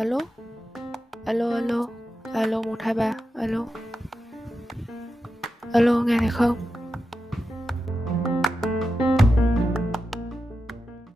alo? Alo alo? Alo một hai ba alo? Alo nghe thấy không?